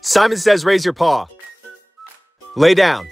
Simon says raise your paw. Lay down.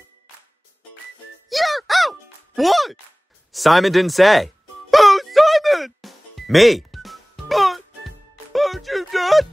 You're out! What? Simon didn't say. Oh, Simon! Me. But aren't you dead?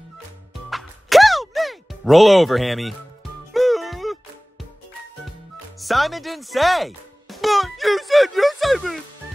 Kill me! Roll over, Hammy. Uh. Simon didn't say. But you said!